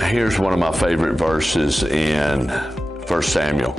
Here's one of my favorite verses in 1 Samuel.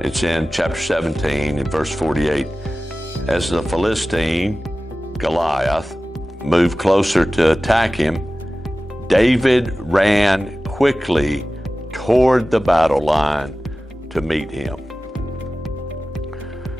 It's in chapter 17 and verse 48. As the Philistine, Goliath, moved closer to attack him, David ran quickly toward the battle line to meet him.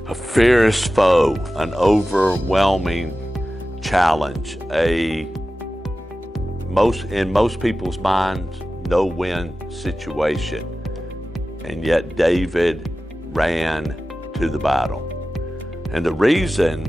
A fierce foe, an overwhelming challenge, a most in most people's minds no-win situation. And yet David ran to the battle. And the reason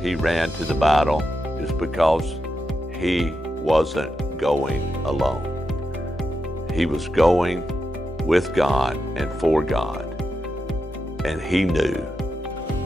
he ran to the battle is because he wasn't going alone. He was going with God and for God. And he knew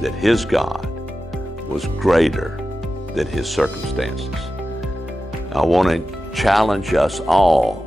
that his God was greater than his circumstances. I want to challenge us all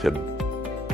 to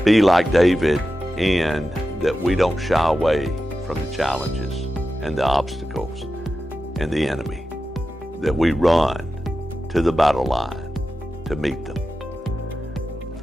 be like David in that we don't shy away from the challenges and the obstacles and the enemy, that we run to the battle line to meet them.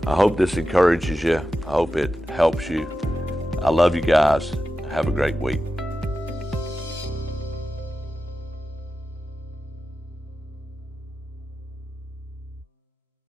I hope this encourages you. I hope it helps you. I love you guys. Have a great week.